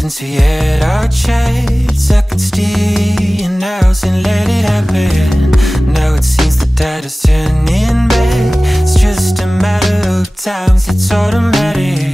Since we had our chance, I could steal your house and let it happen. Now it seems the tide is turning back. It's just a matter of time, it's automatic.